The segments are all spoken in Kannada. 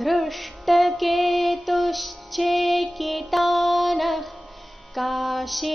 धृष्टकेतुश्चेकितानः काशीराजश्च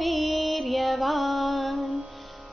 वीर्यवान्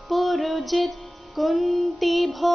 पुरुजित् कुन्तिभोजश्च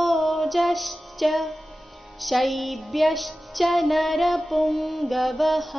शैब्यश्च नरपुङ्गवः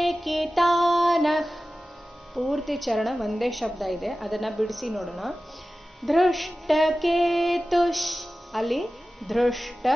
ದೃಷ್ಟಕೇತುಶ್ಚೇಕಿತಾನಃ ಪೂರ್ತಿ ಚರಣ ಒಂದೇ ಶಬ್ದ ಇದೆ ಅದನ್ನ ಬಿಡಿಸಿ ನೋಡೋಣ ದೃಷ್ಟಕೇತುಷ್ ಅಲ್ಲಿ ದೃಷ್ಟ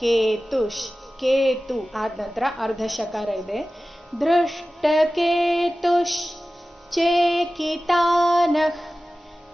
ಕೇತುಷ್ ಕೇತು ಆದ ನಂತರ ಅರ್ಧ ಶಕಾರ ಇದೆ. ದೃಷ್ಟಕೇತುಷ್ ಚೇಕಿತಾನಃ.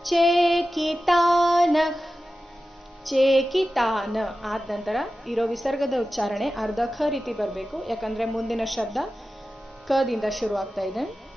ಚೇಕಿತಾನಃ. ಚೇಕಿತಾನ ಆದ ನಂತರ ಇರೋ ವಿಸರ್ಗದ ಉಚ್ಚಾರಣೆ ಅರ್ಧ ಖ ರೀತಿ ಬರಬೇಕು. ಯಾಕಂದ್ರೆ ಮುಂದಿನ ಶಬ್ದ ಕದಿಂದ ಶುರು ಆಗ್ತಾ ಇದೆ.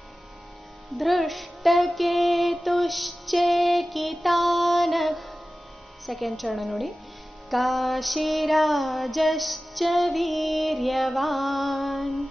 ದೃಷ್ಟಕೇತುಶ್ಚೇಕಿತಾನ. ಸೆಕೆಂಡ್ ಚರಣ ನೋಡಿ. ಕಾಶಿರಾಜಶ್ಚ ವೀರ್ಯವಾನ್.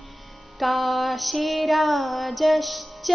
ಕಾಶಿರಾಜಶ್ಚ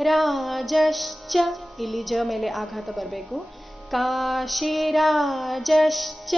ರಾಜಶ್ಚ. ಇಲ್ಲಿ ಜ ಮೇಲೆ ಆಘಾತ ಬರಬೇಕು. ಕಾಶಿರಾಜಶ್ಚ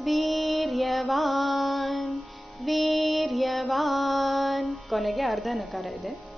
ವೀರ್ಯವಾನ್. ವೀರ್ಯವಾನ್. ಕೊನೆಗೆ ಅರ್ಧ ನಕಾರ ಇದೆ.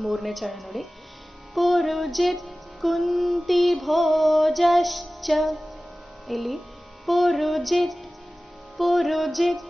ಮೂರನೇ ಚರಣ ನೋಡಿ. ಪುರುಜಿತ್ ಕುಂತಿ ಭೋಜಶ್ಚ ಇಲ್ಲಿ ಪುರುಜಿತ್ ಪುರುಜಿತ್,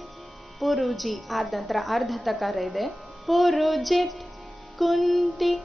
ಪುರುಜಿ ಆದ ನಂತರ ಅರ್ಧ ತಕಾರ ಇದೆ. ಪುರುಜಿತ್ ಕುಂತಿ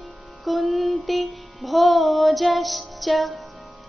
ಕುಂತಿ ಭೋಜಶ್ಚ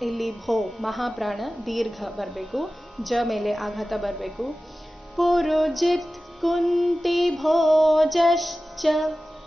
ಇಲ್ಲಿ ಭೋ, ಮಹಾಪ್ರಾಣ, ದೀರ್ಘ ಬರಬೇಕು. ಜ ಮೇಲೆ ಆಘಾತ ಬರಬೇಕು. ಪುರುಜಿತ್ ಕುಂತಿ ಭೋಜಶ್ಚ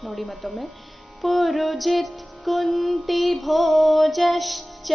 ನೋಡಿ ಮತ್ತೊಮ್ಮೆ. ಕುಂತಿ ಭೋಜಶ್ಚ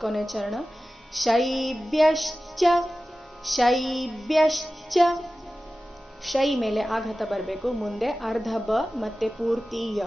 ಕೊನೆ ಚರಣ ಶೈಬ್ಯಶ್ಚ ಶೈಬ್ಯಶ್ಚ ಶೈ ಮೇಲೆ ಆಘಾತ ಬರಬೇಕು. ಮುಂದೆ ಅರ್ಧ ಬ ಮತ್ತೆ ಪೂರ್ತಿ ಯ.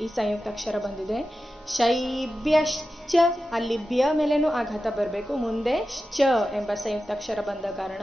ಈ ಸಂಯುಕ್ತ ಅಕ್ಷರ ಬಂದಿದೆ. ಶೈಬ್ಯಶ್ಚ, ಅಲ್ಲಿ ಬ್ಯ ಮೇಲೇನೂ ಆಘಾತ ಬರಬೇಕು. ಮುಂದೆ ಶ್ಚ ಎಂಬ ಸಂಯುಕ್ತ ಅಕ್ಷರ ಬಂದ ಕಾರಣ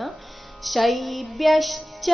ಶೈಬ್ಯಶ್ಚ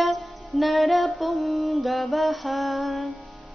ನರಪುಂಗವಃ.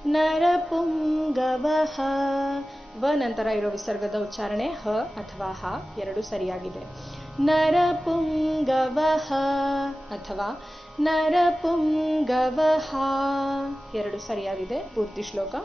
ನರಪುಂಗವಃ ವ ನಂತರ ಇರೋ ವಿಸರ್ಗದ ಉಚ್ಚಾರಣೆ ಹ ಅಥವಾ ಹ ಎರಡು ಸರಿಯಾಗಿದೆ ನರಪುಂಗವಃ ಅಥವಾ ನರಪುಂಗವಃ ಎರಡು ಸರಿಯಾಗಿದೆ ಪೂರ್ತಿ ಶ್ಲೋಕ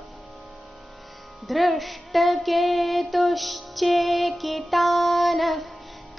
दृष्टकेतुश्चेकितानः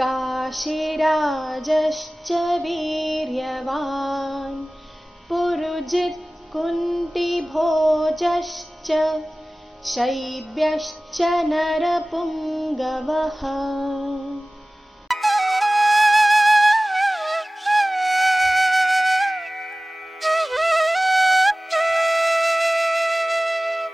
काशीराजश्च वीर्यवान् पुरुजित् कुन्तिभोजश्च शैब्यश्च नरपुङ्गवः